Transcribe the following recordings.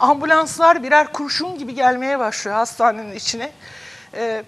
Ambulanslar birer kurşun gibi gelmeye başlıyor hastanenin içine. Ee,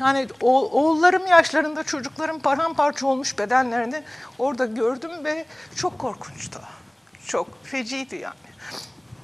yani oğullarım yaşlarında çocukların paramparça olmuş bedenlerini orada gördüm ve çok korkunçtu. Çok feciydi yani.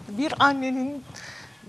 Bir annenin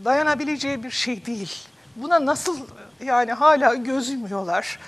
dayanabileceği bir şey değil. Buna nasıl yani hala göz yumuyorlar?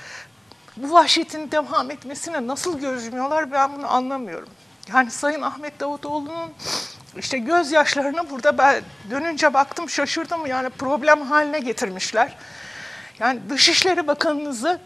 Bu vahşetin devam etmesine nasıl göz yumuyorlar ben bunu anlamıyorum. Yani Sayın Ahmet Davutoğlu'nun işte gözyaşlarını burada ben dönünce baktım şaşırdım yani problem haline getirmişler. Yani Dışişleri Bakanınızı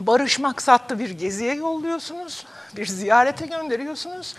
barış maksatlı bir geziye yolluyorsunuz, bir ziyarete gönderiyorsunuz.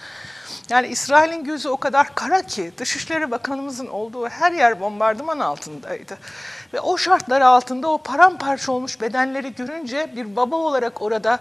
Yani İsrail'in gözü o kadar kara ki Dışişleri Bakanımızın olduğu her yer bombardıman altındaydı. Ve o şartlar altında o paramparça olmuş bedenleri görünce bir baba olarak orada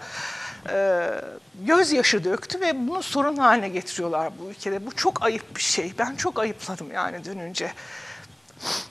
e, gözyaşı döktü ve bunu sorun haline getiriyorlar bu ülkede. Bu çok ayıp bir şey. Ben çok ayıpladım yani dönünce.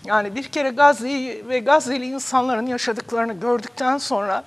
Yani bir kere Gazze'yi ve Gazze'li insanların yaşadıklarını gördükten sonra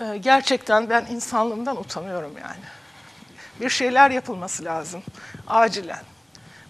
e, gerçekten ben insanlığımdan utanıyorum yani. Bir şeyler yapılması lazım acilen.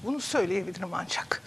Bunu söyleyebilirim ancak.